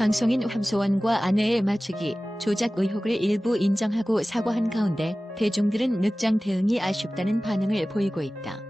방송인 함소원과 아내의 맞추기, 조작 의혹을 일부 인정하고 사과한 가운데 대중들은 늑장 대응이 아쉽다는 반응을 보이고 있다.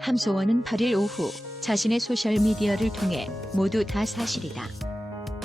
함소원은 8일 오후 자신의 소셜미디어를 통해 모두 다 사실이다.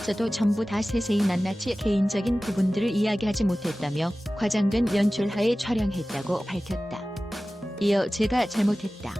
저도 전부 다 세세히 낱낱이 개인적인 부분들을 이야기하지 못했다며 과장된 연출하에 촬영했다고 밝혔다. 이어 제가 잘못했다.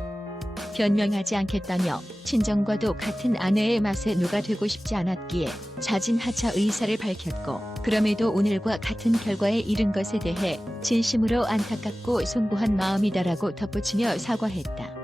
변명하지 않겠다며 친정과도 같은 아내의 맛에 누가 되고 싶지 않았기에 자진 하차 의사를 밝혔고 그럼에도 오늘과 같은 결과에 이른 것에 대해 진심으로 안타깝고 송구한 마음이다라고 덧붙이며 사과했다.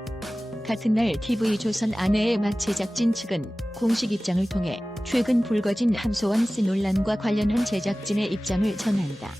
같은 날 TV조선 아내의 맛 제작진 측은 공식 입장을 통해 최근 불거진 함소원 씨 논란과 관련한 제작진의 입장을 전한다.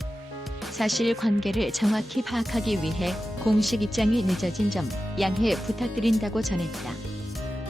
사실 관계를 정확히 파악하기 위해 공식 입장이 늦어진 점 양해 부탁드린다고 전했다.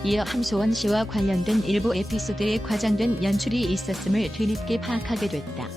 이어 함소원 씨와 관련된 일부 에피소드에 과장된 연출이 있었음을 뒤늦게 파악하게 됐다.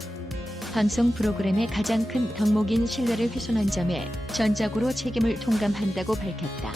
방송 프로그램의 가장 큰 덕목인 신뢰를 훼손한 점에 전적으로 책임을 통감한다고 밝혔다.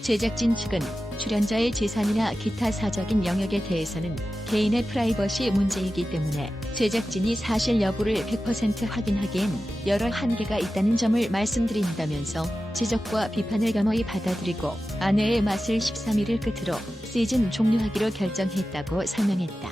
제작진 측은 출연자의 재산이나 기타 사적인 영역에 대해서는 개인의 프라이버시 문제이기 때문에 제작진이 사실 여부를 100% 확인하기엔 여러 한계가 있다는 점을 말씀드린다면서 지적과 비판을 겸허히 받아들이고 아내의 맛을 13일을 끝으로 시즌 종료하기로 결정했다고 설명했다.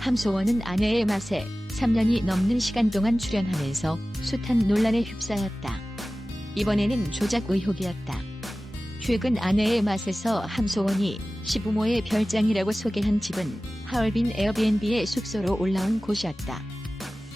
함소원은 아내의 맛에 3년이 넘는 시간 동안 출연하면서 숱한 논란에 휩싸였다. 이번에는 조작 의혹이었다. 최근 아내의 맛에서 함소원이 시부모의 별장이라고 소개한 집은 하얼빈 에어비앤비의 숙소로 올라온 곳이었다.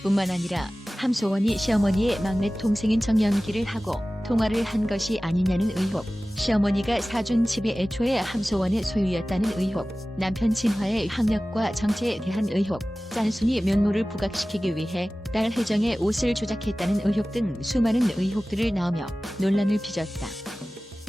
뿐만 아니라 함소원이 시어머니의 막내 동생인 정연기를 하고 통화를 한 것이 아니냐는 의혹, 시어머니가 사준 집이 애초에 함소원의 소유였다는 의혹, 남편 진화의 학력과 정체에 대한 의혹, 짠순이 면모를 부각시키기 위해 딸 혜정의 옷을 조작했다는 의혹 등 수많은 의혹들을 넣으며 논란을 빚었다.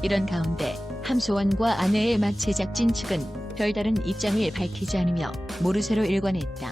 이런 가운데 함소원과 아내의 맛 제작진 측은 별다른 입장을 밝히지 않으며 모르쇠로 일관했다.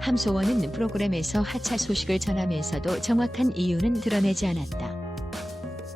함소원은 프로그램에서 하차 소식을 전하면서도 정확한 이유는 드러내지 않았다.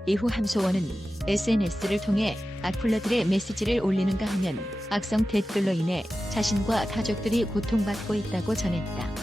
이후 함소원은 SNS를 통해 악플러들의 메시지를 올리는가 하면 악성 댓글로 인해 자신과 가족들이 고통받고 있다고 전했다.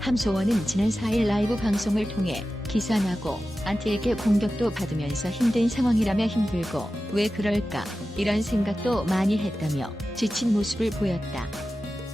함소원은 지난 4일 라이브 방송을 통해 기사나고 안티에게 공격도 받으면서 힘든 상황이라며 힘들고 왜 그럴까 이런 생각도 많이 했다며 지친 모습을 보였다.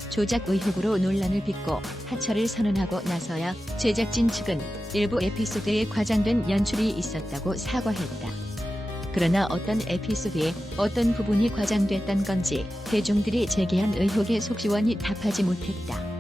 조작 의혹으로 논란을 빚고 하차를 선언하고 나서야 제작진 측은 일부 에피소드에 과장된 연출이 있었다고 사과했다. 그러나 어떤 에피소드에 어떤 부분이 과장됐던 건지 대중들이 제기한 의혹에 속시원히 답하지 못했다.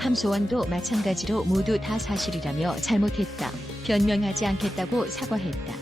함소원도 마찬가지로 모두 다 사실이라며 잘못했다. 변명하지 않겠다고 사과했다.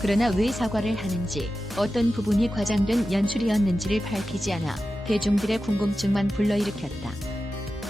그러나 왜 사과를 하는지 어떤 부분이 과장된 연출이었는지를 밝히지 않아 대중들의 궁금증만 불러일으켰다.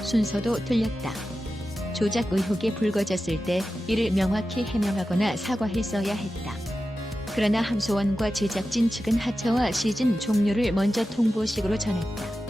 순서도 틀렸다. 조작 의혹이 불거졌을 때 이를 명확히 해명하거나 사과했어야 했다. 그러나 함소원과 제작진 측은 하차와 시즌 종료를 먼저 통보식으로 전했다.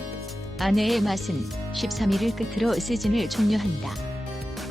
아내의 맛은 13일을 끝으로 시즌을 종료한다.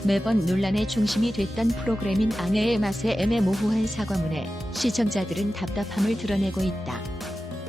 매번 논란의 중심이 됐던 프로그램인 아내의 맛의 애매모호한 사과문에 시청자들은 답답함을 드러내고 있다.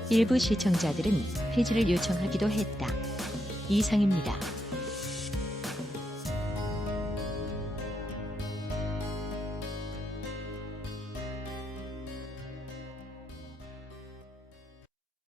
일부 시청자들은 폐지를 요청하기도 했다. 이상입니다.